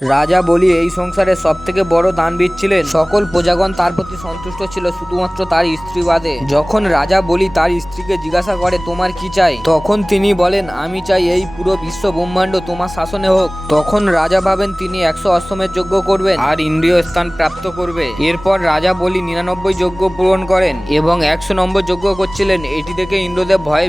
রাজা বলি, এই সংসারে সব থেকে বড় দানবীর ছিলেন। সকল প্রজাগণ তার প্রতি সন্তুষ্ট ছিল, শুধুমাত্র তার স্ত্রী বাদে। যখন রাজা বলি, তার স্ত্রীকে জিজ্ঞাসা করে, তোমার কি চাই? তখন তিনি বলেন, আমি চাই এই পুরো বিশ্ব ব্রহ্মাণ্ড তোমার শাসনে হোক। তখন রাজা ভাবেন, তিনি একশো অশ্বমের যজ্ঞ করবেন আর ইন্দ্রিয় স্থান প্রাপ্ত করবে। এরপর রাজা বলি, নিরানব্বই যজ্ঞ পূরণ করেন এবং একশো নম্বর যজ্ঞ করছিলেন। এটি দেখে ইন্দ্রদেব ভয়ে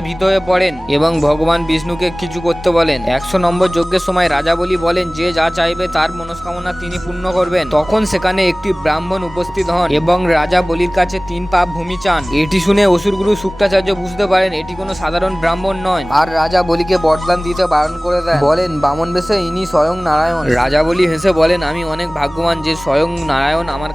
ভীত হয়ে পড়েন এবং ভগবান বিষ্ণুকে কিছু করতে বলেন। একশো নম্বর যজ্ঞের সময় রাজা বলি বলেন, যে যা চাইবে তার মনস্কামনা তিনি পূর্ণ করবেন। তখন সেখানে একটি ব্রাহ্মণ উপস্থিত হন এবং রাজা বলির কাছে তিন পাপ ভূমি চান। এটি শুনে অসুরগুরু শুক্রাচার্য বুঝতে পারেন, এটি কোনো সাধারণ ব্রাহ্মণ নয়। আর রাজা বলিকে বরদান দিতে বারণ করে দেয় বলেন, বামন বেশে ইনি স্বয়ং নারায়ণ। রাজা বলি হেসে বলেন, আমি অনেক ভাগ্যবান যে স্বয়ং নারায়ণ আমার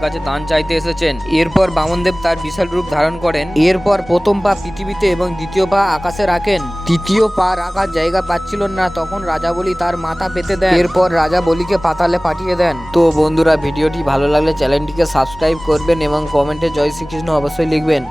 কাছে দান চাইতে এসেছেন। এরপর বামনদেব তার বিশাল রূপ ধারণ করেন। এরপর প্রথম পা পৃথিবীতে এবং দ্বিতীয় পা আকাশে রাখেন। তৃতীয় পা রাখার জায়গা পাচ্ছিল না, তখন রাজা বলি তার মাথা পেতে দেয় এরপর রাজা বলিকে পাতালে পাঠিয়ে দেন। তো বন্ধুরা, ভিডিওটি ভালো লাগলে চ্যানেলটিকে সাবস্ক্রাইব করবেন এবং কমেন্টে জয় শ্রীকৃষ্ণ অবশ্যই লিখবেন।